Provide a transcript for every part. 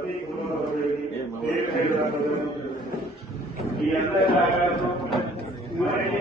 ఈ అందరి సహకారంతో ఇవన్నీ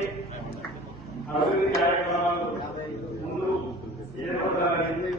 అభివృద్ధి కార్యక్రమాలు ముందు ఏర్పడాలని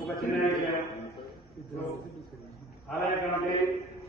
ఒక చిన్న విషయం ఆలయ కమిటీ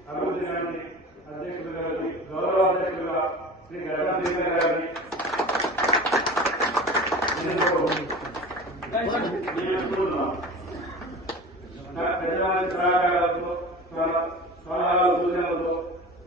అభివృద్ధి కమిటీ అధ్యక్షులు గారిని గౌరవ అధ్యక్షులుగా శ్రీ గర్భం గారిని నియమిస్తున్నాం పెద్దవారి సలహాలు సూచనలతో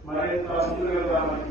మరింత ముందుకు వెళ్తామని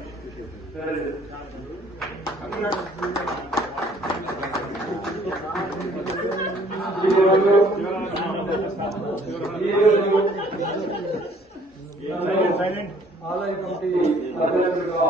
ఆలయ కమిటీ అధ్యక్షుడిగా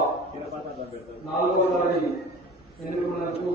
ఎన్నుకున్నందుకు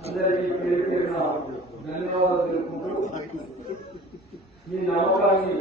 అందరికీ పేరు పేరున ధన్యవాదాలు తెలుపుకుంటూ మీ నమ్మకాన్ని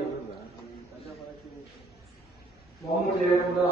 వమ్ము చేయకుండా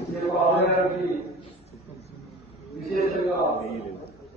మీ యొక్క విశేషంగా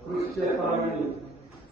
కృషి చేస్తానని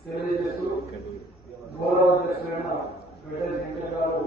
తెలియజేస్తూ గౌరవ అధ్యక్షులైన వెంకట శంకర్ గారు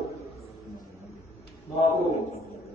మాకు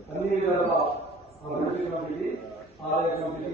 అన్ని విధాల అభివృద్ధి ఆలయ కమిటీ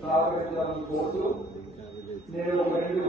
సహకరించాలని కోరుతూ నేను ఒక రెండు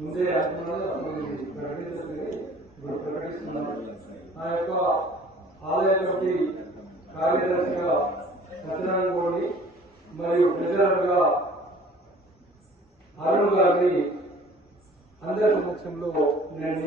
ముందే అనుకున్నాను ప్రకటిస్తున్నాను. నా యొక్క ఆలయ కమిటీ కార్యదర్శిగా సత్యనారాయణ గౌడి మరియు ప్రజలగా అరుణ్ గారిని అందరి సమక్షంలో నేను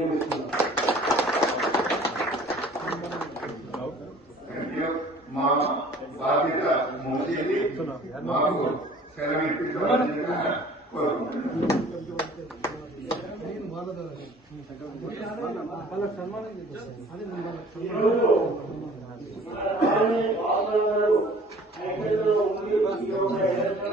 అదేవిధంగా మాకు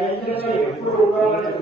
ఐక్యత ఎప్పుడు ఉండాలని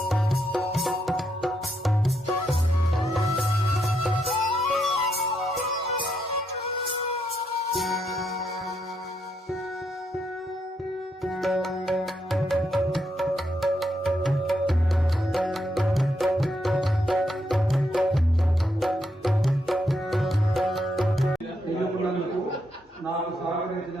నాకు సహకరించిన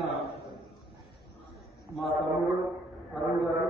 మా తమ్ముడు అరుణ్ గారు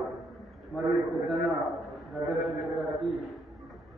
మరియు పెద్దన్న గడ్డ శంకర్ గారికి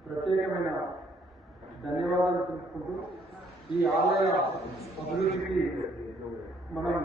ప్రత్యేకమైన ధన్యవాదాలు తెలుపుకుంటూ ఈ ఆలయ అభివృద్ధికి మనం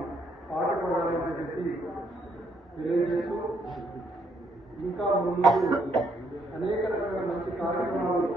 పాటుపడాలని చెప్పేసి తెలియజేస్తూ ఇంకా ముందు అనేక రకాల మంచి కార్యక్రమాలు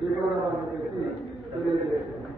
చేపడాలని చెప్పేసి తెలియజేస్తున్నాం.